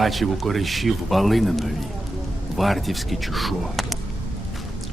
Бачив у коришів валини нові, вартівські чи.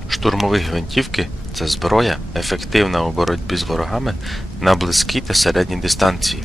Штурмові гвинтівки це зброя, ефективна у боротьбі з ворогами на близькій та середній дистанції.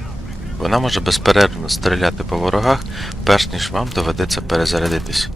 Вона може безперервно стріляти по ворогах, перш ніж вам доведеться перезарядитись.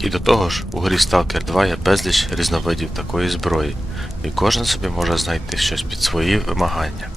І до того ж, у грі Stalker 2 є безліч різновидів такої зброї, і кожен собі може знайти щось під свої вимагання.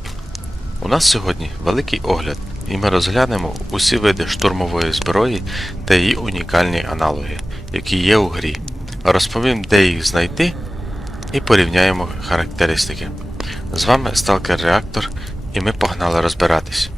У нас сьогодні великий огляд, і ми розглянемо усі види штурмової зброї та її унікальні аналоги, які є у грі. Розповім, де їх знайти, і порівняємо характеристики. З вами Stalker Reactor, і ми погнали розбиратись.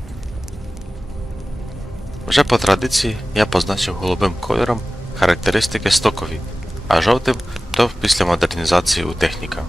Вже по традиції я позначив голубим кольором характеристики стокові, а жовтим то після модернізації у техніка.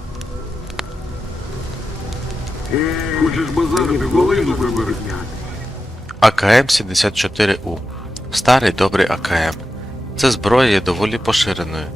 Хочеш базарити, волину прибери. АКМ-74У. Старий добрий АКМ. Це зброя є доволі поширеною.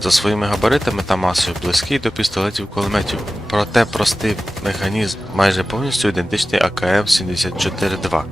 За своїми габаритами та масою близький до пістолетів кулеметів, проте простий механізм майже повністю ідентичний АКМ-74-2.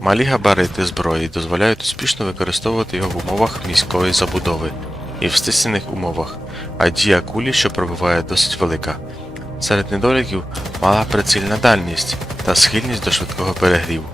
Малі габарити зброї дозволяють успішно використовувати його в умовах міської забудови і в стиснених умовах, а дія кулі, що пробиває, досить велика. Серед недоліків мала прицільна дальність та схильність до швидкого перегріву.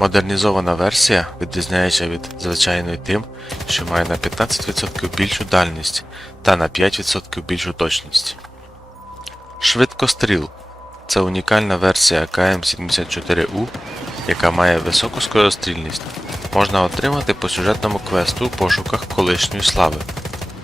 Модернізована версія відрізняється від звичайної тим, що має на 15% більшу дальність та на 5% більшу точність. Швидкостріл це унікальна версія КМ74У, яка має високу скорострільність. Можна отримати по сюжетному квесту у пошуках колишньої слави.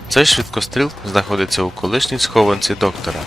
Цей швидкостріл знаходиться у колишній схованці доктора,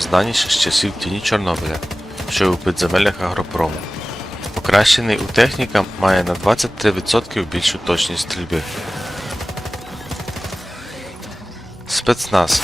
знані ще з часів тіні Чорнобиля, що у підземеллях агропрому. Покращений у техніка має на 23% більшу точність стрільби. Спецназ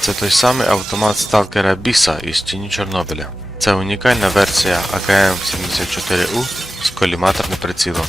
це той самий автомат сталкера Біса із тіні Чорнобиля. Це унікальна версія АКМ-74У з коліматорним прицілом.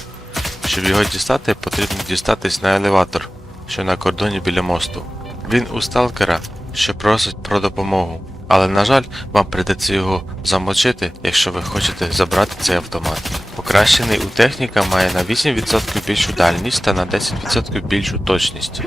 Щоб його дістати, потрібно дістатись на елеватор, що на кордоні біля мосту. Він у сталкера, що просить про допомогу, але на жаль, вам прийдеться його замочити, якщо ви хочете забрати цей автомат. Покращений у техніка має на 8% більшу дальність та на 10% більшу точність.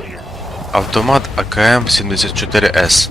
Автомат АКМ-74С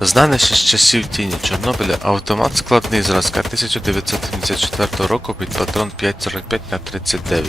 Знаний ще з часів тіні Чорнобиля, автомат складний зразка 1974 року під патрон 5,45 на 39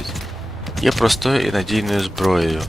Є простою і надійною зброєю,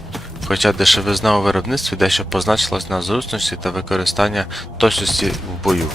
хоча дешевизна у виробництві дещо позначилась на зручності та використання точності в бою.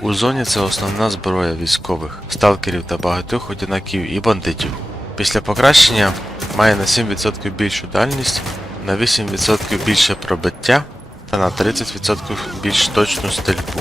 У зоні це основна зброя військових, сталкерів та багатьох одинаків і бандитів. Після покращення має на 7% більшу дальність, на 8% більше пробиття та на 30% більш точну стрільбу.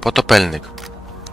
Потопельник.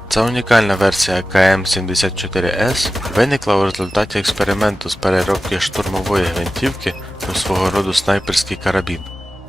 Ця унікальна версія КМ-74С виникла у результаті експерименту з переробки штурмової гвинтівки у свого роду снайперський карабін.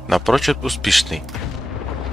Напрочуд успішний.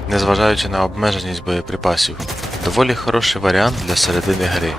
Незважаючи на обмеженість боєприпасів, доволі хороший варіант для середини гри.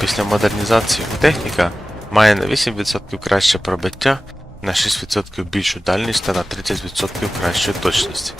Після модернізації техніка має на 8% краще пробиття, на 6% більшу дальність та на 30% кращу точність.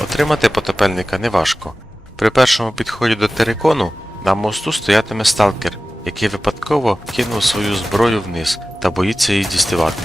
Отримати потопельника неважко. При першому підході до терикону на мосту стоятиме сталкер, який випадково кинув свою зброю вниз та боїться її діставати,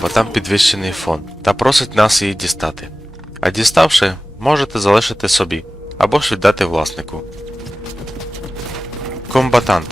бо там підвищений фон, та просить нас її дістати. А діставши, можете залишити собі або ж віддати власнику. Комбатант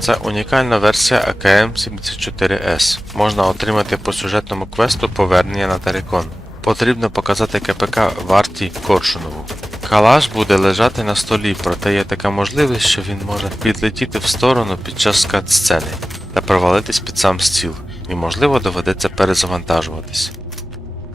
це унікальна версія АКМ-74С. Можна отримати по сюжетному квесту повернення на Терекон. Потрібно показати КПК варті Коршунову. Калаш буде лежати на столі, проте є така можливість, що він може підлетіти в сторону під час кат-сцени та провалитись під сам стіл, і можливо доведеться перезавантажуватись.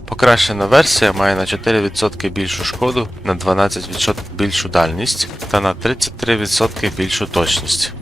Покращена версія має на 4% більшу шкоду, на 12% більшу дальність та на 33% більшу точність.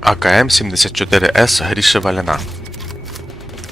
АКМ-74С Гріші Валяна.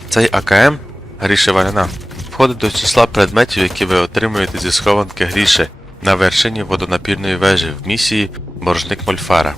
Цей АКМ Гріші Валяна входить до числа предметів, які ви отримуєте зі схованки Гріші на вершині водонапірної вежі в місії Боржник Мольфара.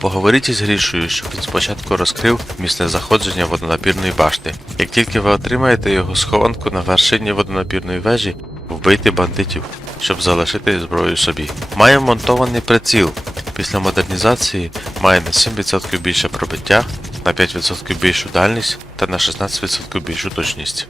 Поговоріть із Грішою, щоб він спочатку розкрив місце заходження водонапірної башти. Як тільки ви отримаєте його схованку на вершині водонапірної вежі, вбийте бандитів, щоб залишити зброю собі. Має монтований приціл. Після модернізації має на 7% більше пробиття, на 5% більшу дальність та на 16% більшу точність.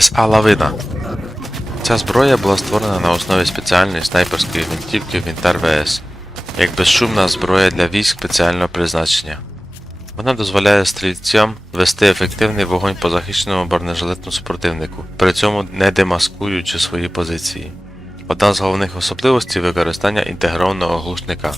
СА Лавина. Ця зброя була створена на основі спеціальної снайперської гвинтівки Вінтар ВС, як безшумна зброя для військ спеціального призначення. Вона дозволяє стрільцям вести ефективний вогонь по захищеному бронежилетному супротивнику, при цьому не демаскуючи свої позиції. Одна з головних особливостей використання інтегрованого глушника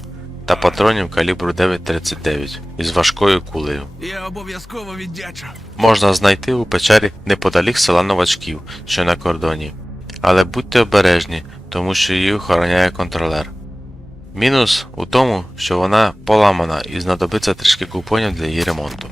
та патронів калібру 9,39 із важкою кулею. Я обов'язково віддячу. Можна знайти у печері неподалік села Новачків, що на кордоні. Але будьте обережні, тому що її охороняє контролер. Мінус у тому, що вона поламана і знадобиться трішки купонів для її ремонту.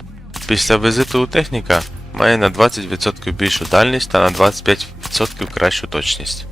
Після візиту у техніка має на 20% більшу дальність та на 25% кращу точність.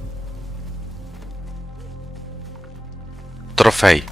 Трофей.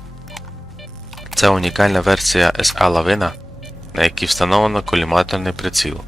Це унікальна версія Lavina, на якій встановлено коліматорний приціл.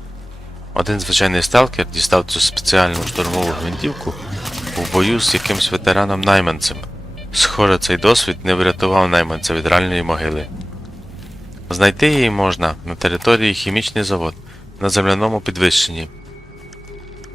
Один звичайний сталкер дістав цю спеціальну штурмову гвинтівку у бою з якимсь ветераном найманцем. Схоже, цей досвід не врятував найманця від реальної могили. Знайти її можна на території хімічний завод на земляному підвищенні.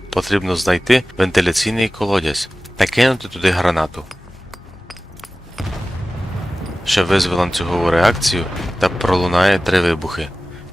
Потрібно знайти вентиляційний колодязь та кинути туди гранату, що визве ланцюгову реакцію та пролунає три вибухи.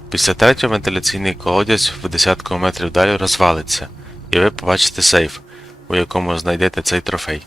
Після третього вентиляційний колодязь в десятку метрів далі розвалиться, і ви побачите сейф, у якому знайдете цей трофей.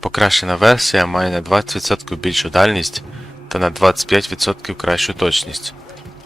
Покращена версія має на 20% більшу дальність та на 25% кращу точність.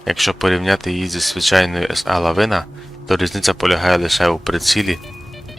Якщо порівняти її зі звичайною SA Lavina, то різниця полягає лише у прицілі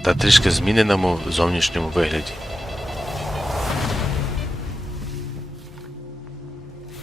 та трішки зміненому зовнішньому вигляді.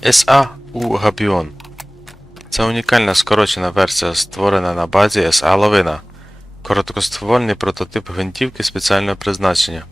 SA у Гапіон це унікальна скорочена версія, створена на базі SA Лавина, короткоствольний прототип гвинтівки спеціального призначення,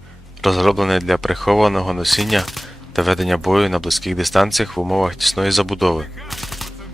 розроблений для прихованого носіння та ведення бою на близьких дистанціях в умовах тісної забудови.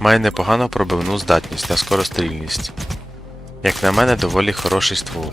Має непогану пробивну здатність та скорострільність. Як на мене, доволі хороший ствол.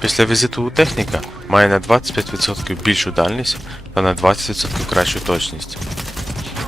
Після візиту у техніка має на 25% більшу дальність та на 20% кращу точність.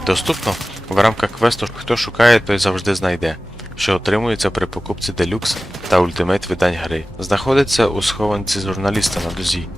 Доступно в рамках квесту хто шукає, той завжди знайде, що отримується при покупці Deluxe та Ultimate видань гри. Знаходиться у схованці журналіста на дузі.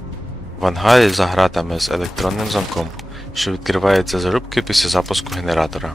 В ангарі за гратами з електронним замком, що відкривається з рубки після запуску генератора.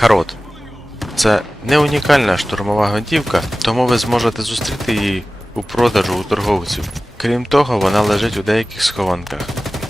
Карот. Це не унікальна штурмова гвинтівка, тому ви зможете зустріти її у продажу у торговців. Крім того, вона лежить у деяких схованках.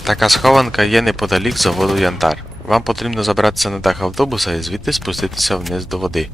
Така схованка є неподалік заводу Янтар. Вам потрібно забратися на дах автобуса і звідти спуститися вниз до води,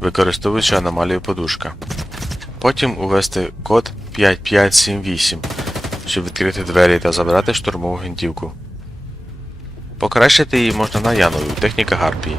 використовуючи аномалію подушка. Потім увести код 5578, щоб відкрити двері та забрати штурмову гвинтівку. Покращити її можна на Янові, техніка Гарпії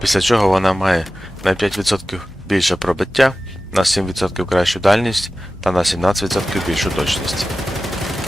після чого вона має на 5% більше пробиття, на 7% кращу дальність та на 17% більшу точність.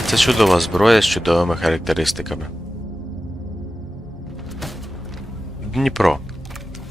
Це чудова зброя з чудовими характеристиками. Дніпро.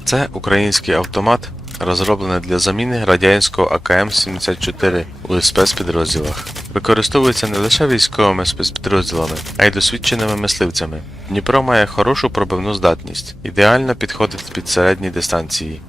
Це український автомат, розроблений для заміни радянського АКМ-74 у спецпідрозділах. Використовується не лише військовими спецпідрозділами, а й досвідченими мисливцями. Дніпро має хорошу пробивну здатність, ідеально підходить під середні дистанції.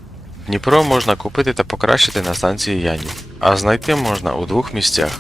Дніпро можна купити та покращити на станції Яні, а знайти можна у двох місцях.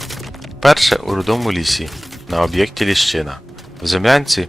Перше у рудому лісі, на об'єкті Ліщина. В землянці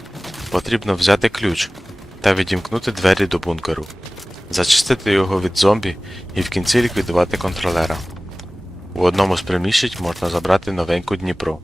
потрібно взяти ключ та відімкнути двері до бункеру, зачистити його від зомбі і в кінці ліквідувати контролера. У одному з приміщень можна забрати новеньку Дніпро.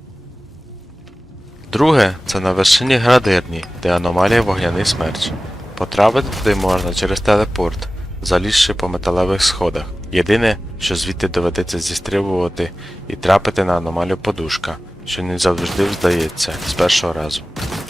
Друге це на вершині градирні, де аномалія вогняний смерч. Потрапити туди можна через телепорт, залізши по металевих сходах. Єдине, що звідти доведеться зістрибувати і трапити на аномалію подушка, що не завжди вдається з першого разу.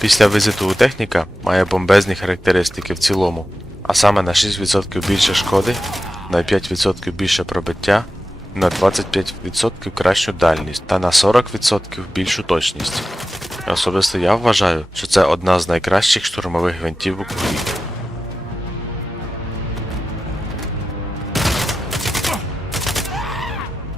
Після візиту у техніка має бомбезні характеристики в цілому, а саме на 6% більше шкоди, на 5% більше пробиття, на 25% кращу дальність та на 40% більшу точність. Особисто я вважаю, що це одна з найкращих штурмових гвинтівок у грі.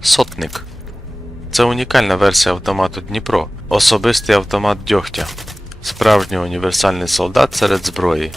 Сотник. Це унікальна версія автомату Дніпро, особистий автомат дьогтя, справжній універсальний солдат серед зброї.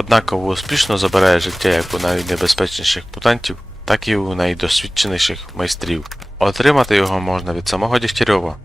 Однаково успішно забирає життя як у найнебезпечніших мутантів, так і у найдосвідченіших майстрів. Отримати його можна від самого Дігтярьова,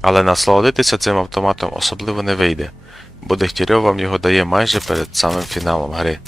але насолодитися цим автоматом особливо не вийде, бо Дегтярьов вам його дає майже перед самим фіналом гри.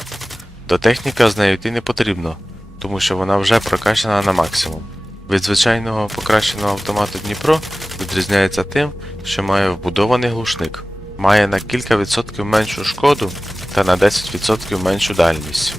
До техніка з нею йти не потрібно, тому що вона вже прокачана на максимум. Від звичайного покращеного автомату Дніпро відрізняється тим, що має вбудований глушник, має на кілька відсотків меншу шкоду та на 10% меншу дальність.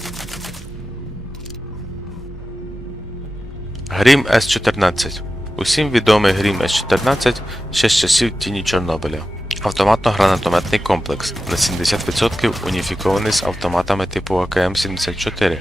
Грім С-14. Усім відомий Грім С-14 ще з часів тіні Чорнобиля. Автоматно-гранатометний комплекс на 70% уніфікований з автоматами типу АКМ-74.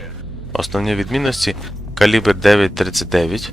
Основні відмінності калібр 9.39,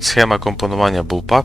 схема компонування Bullpup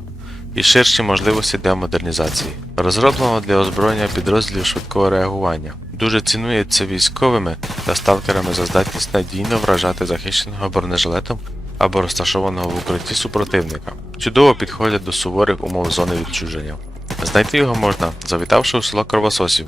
і ширші можливості для модернізації. Розроблено для озброєння підрозділів швидкого реагування. Дуже цінується військовими та сталкерами за здатність надійно вражати захищеного бронежилетом або розташованого в укритті супротивника. Чудово підходять до суворих умов зони відчуження. Знайти його можна, завітавши у село Кровососів,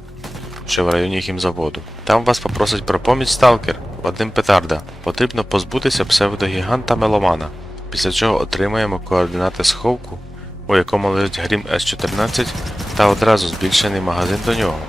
що в районі хімзаводу. Там вас попросить про поміч сталкер Вадим Петарда. Потрібно позбутися псевдогіганта Меломана, після чого отримаємо координати сховку, у якому лежить грім С-14 та одразу збільшений магазин до нього.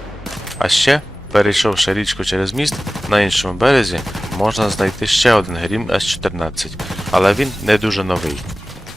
А ще, перейшовши річку через міст, на іншому березі можна знайти ще один грім С-14, але він не дуже новий.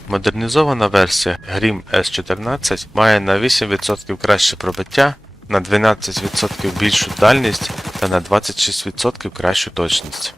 Модернізована версія Грім S14 має на 8% краще пробиття, на 12% більшу дальність та на 26% кращу точність.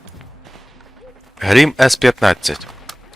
Грім S15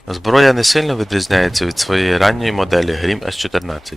Зброя не сильно відрізняється від своєї ранньої моделі Грім S14.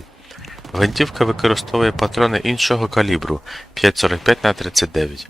Гвинтівка використовує патрони іншого калібру 5,45 на 39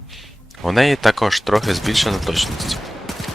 У неї також трохи збільшена точність.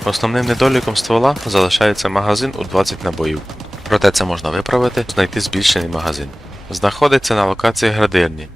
Основним недоліком ствола залишається магазин у 20 набоїв. Проте це можна виправити, знайти збільшений магазин. Знаходиться на локації градирні.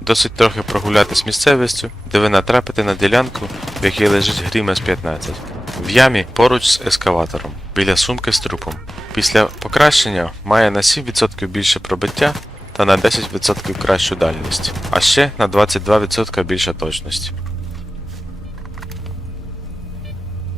Досить трохи прогулятись місцевістю, де ви натрапите на ділянку, в якій лежить грім С-15. В ямі поруч з ескаватором, біля сумки з трупом. Після покращення має на 7% більше пробиття та на 10% кращу дальність, а ще на 22% більша точність.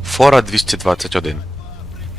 Фора 221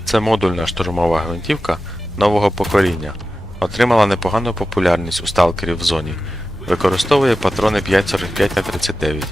це модульна штурмова гвинтівка нового покоління. Отримала непогану популярність у сталкерів в зоні. Використовує патрони 5,45 на 39.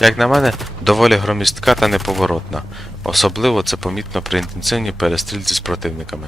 Як на мене, доволі громістка та неповоротна. Особливо це помітно при інтенсивній перестрільці з противниками.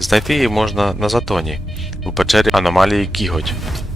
Знайти її можна на затоні у печері аномалії Кіготь.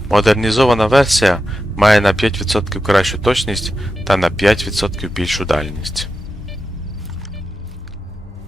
Модернізована версія має на 5% кращу точність та на 5% більшу дальність.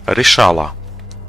Рішала.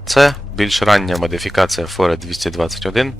Це більш рання модифікація Фори 221,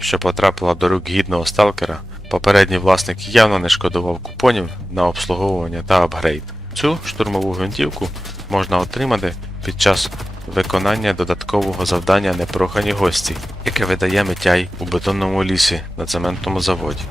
що потрапила до рук гідного сталкера. Попередній власник явно не шкодував купонів на обслуговування та апгрейд. Цю штурмову гвинтівку можна отримати під час виконання додаткового завдання непрохані гості, яке видає Митяй у бетонному лісі на цементному заводі.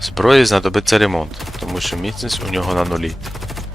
Зброї знадобиться ремонт, тому що міцність у нього на нулі.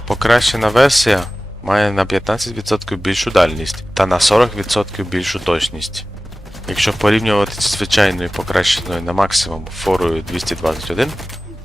Покращена версія має на 15% більшу дальність та на 40% більшу точність. Якщо порівнювати зі звичайною покращеною на максимум форою 221,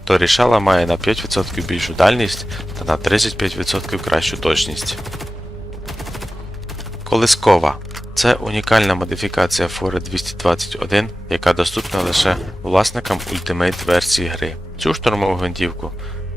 то рішала має на 5% більшу дальність та на 35% кращу точність. Колискова це унікальна модифікація Фори 221, яка доступна лише власникам Ultimate версії гри. Цю штурмову гвинтівку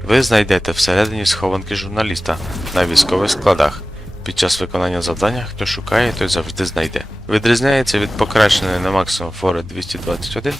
ви знайдете всередині схованки журналіста на військових складах. Під час виконання завдання, хто шукає, той завжди знайде. Відрізняється від покращеної на максимум Фори 221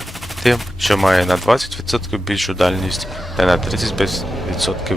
тим, що має на 20% більшу дальність та на 35%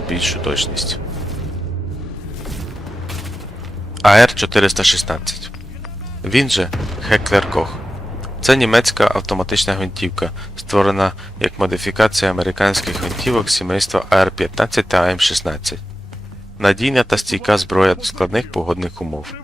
більшу точність. АР-416 Він же Хеклер Кох. Це німецька автоматична гвинтівка, створена як модифікація американських гвинтівок сімейства АР-15 та АМ-16. Надійна та стійка зброя до складних погодних умов.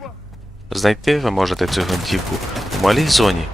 Знайти ви можете цю гвинтівку у малій зоні,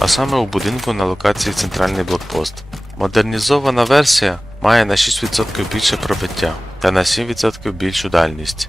а саме у будинку на локації центральний блокпост. Модернізована версія має на 6% більше пробиття та на 7% більшу дальність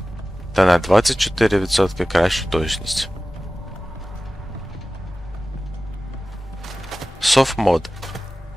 та на 24% кращу точність. SoftMod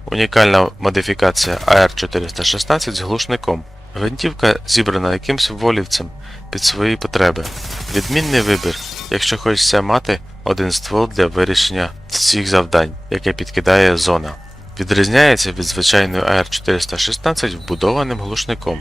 Унікальна модифікація AR416 з глушником. Гвинтівка зібрана якимсь волівцем під свої потреби. Відмінний вибір, якщо хочеться мати один ствол для вирішення всіх завдань, яке підкидає зона. Відрізняється від звичайної AR416 вбудованим глушником.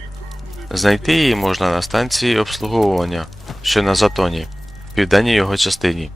Знайти її можна на станції обслуговування, що на затоні, в південній його частині.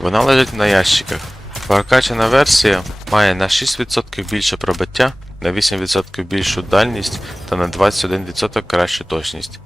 Вона лежить на ящиках. Прокачана версія має на 6% більше пробиття, на 8% більшу дальність та на 21% кращу точність.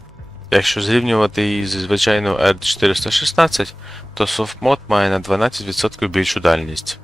Якщо зрівнювати її зі звичайною R416, то SoftMod має на 12% більшу дальність.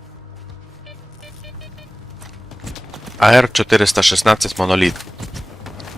AR416 Monolith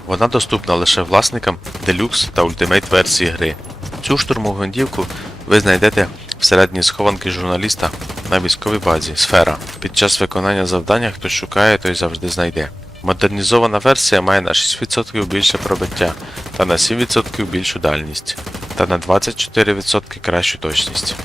вона доступна лише власникам Deluxe та Ultimate версії гри. Цю штурмову гвинтівку ви знайдете всередині схованки журналіста на військовій базі Сфера. Під час виконання завдання хто шукає, той завжди знайде. Модернізована версія має на 6% більше пробиття та на 7% більшу дальність та на 24% кращу точність.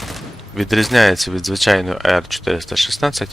Відрізняється від звичайної AR416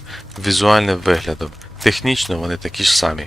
візуальним виглядом. Технічно вони такі ж самі.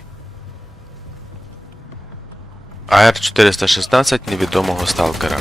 АР-416 невідомого сталкера.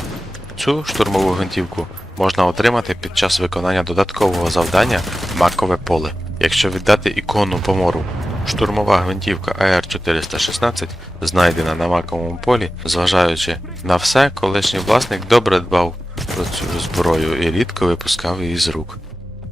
Цю штурмову гвинтівку можна отримати під час виконання додаткового завдання Макове поле. Якщо віддати ікону помору, штурмова гвинтівка АР-416 знайдена на маковому полі, зважаючи на все, колишній власник добре дбав про цю зброю і рідко випускав її з рук.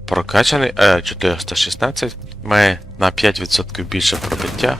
Прокачаний АР-416 має на 5% більше пробиття,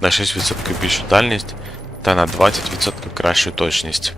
на 6% більшу дальність та на 20% кращу точність.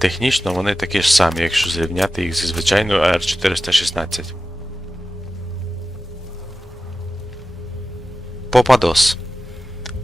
Технічно вони такі ж самі, якщо зрівняти їх зі звичайною AR416. Попадос.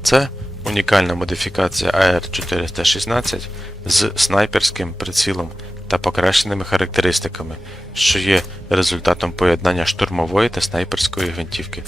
Це унікальна модифікація AR416 з снайперським прицілом та покращеними характеристиками, що є результатом поєднання штурмової та снайперської гвинтівки.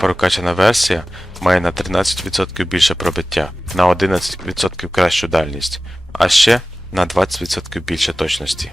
Прокачана версія має на 13% більше пробиття, на 11% кращу дальність, а ще на 20% більше точності.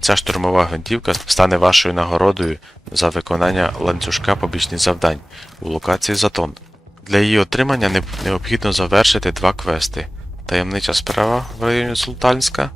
Ця штурмова гвинтівка стане вашою нагородою за виконання ланцюжка побічних завдань у локації Затон. Для її отримання необхідно завершити два квести: таємнича справа в районі Султанська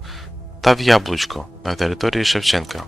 та в Яблучко на території Шевченка.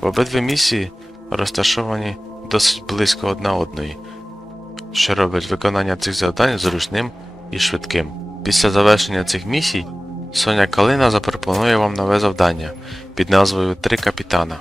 В обидві місії розташовані досить близько одна одної, що робить виконання цих завдань зручним і швидким. Після завершення цих місій Соня Калина запропонує вам нове завдання під назвою Три капітана.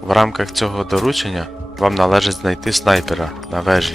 В рамках цього доручення вам належить знайти снайпера на вежі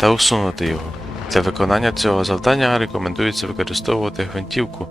та усунути його. Для виконання цього завдання рекомендується використовувати гвинтівку,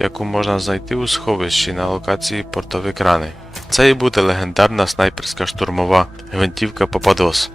яку можна знайти у сховищі на локації портові крани. Це і буде легендарна снайперська штурмова гвинтівка Попадос.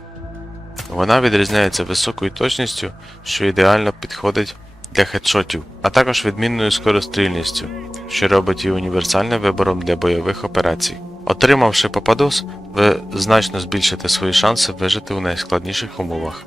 Вона відрізняється високою точністю, що ідеально підходить для хедшотів, а також відмінною скорострільністю, що робить її універсальним вибором для бойових операцій. Отримавши Попадос, ви значно збільшите свої шанси вижити у найскладніших умовах.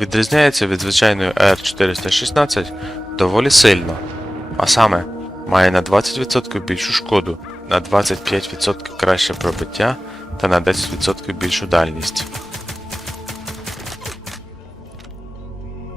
Відрізняється від звичайної AR416 доволі сильно, а саме має на 20% більшу шкоду, на 25% краще пробиття та на 10% більшу дальність.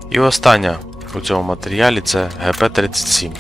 І остання у цьому матеріалі це ГП-37.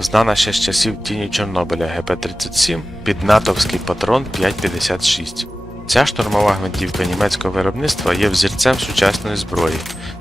Знана ще з часів тіні Чорнобиля ГП-37 під натовський патрон 556. Ця штурмова гвинтівка німецького виробництва є взірцем сучасної зброї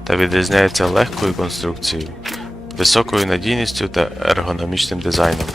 та відрізняється легкою конструкцією, високою надійністю та ергономічним дизайном.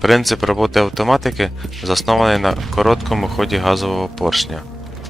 Принцип роботи автоматики заснований на короткому ході газового поршня.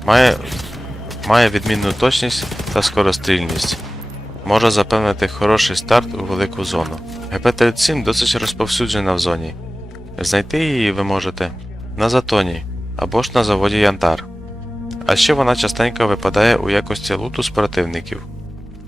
Має, має відмінну точність та скорострільність. Може запевнити хороший старт у велику зону. ГП-37 досить розповсюджена в зоні. Знайти її ви можете на затоні або ж на заводі Янтар. А ще вона частенько випадає у якості луту з противників.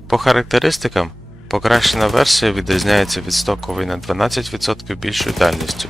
По характеристикам, покращена версія відрізняється від стокової на 12% більшою дальністю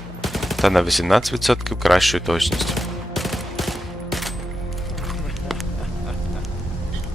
та на 18% кращою точністю.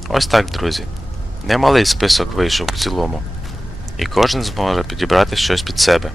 Ось так, друзі. Немалий список вийшов в цілому, і кожен зможе підібрати щось під себе.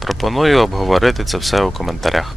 Пропоную обговорити це все у коментарях.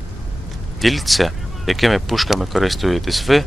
Діліться, якими пушками користуєтесь ви,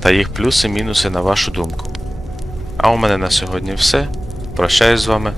та їх плюси-мінуси на вашу думку. А у мене на сьогодні все. Прощаюсь з вами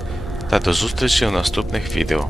та до зустрічі в наступних відео.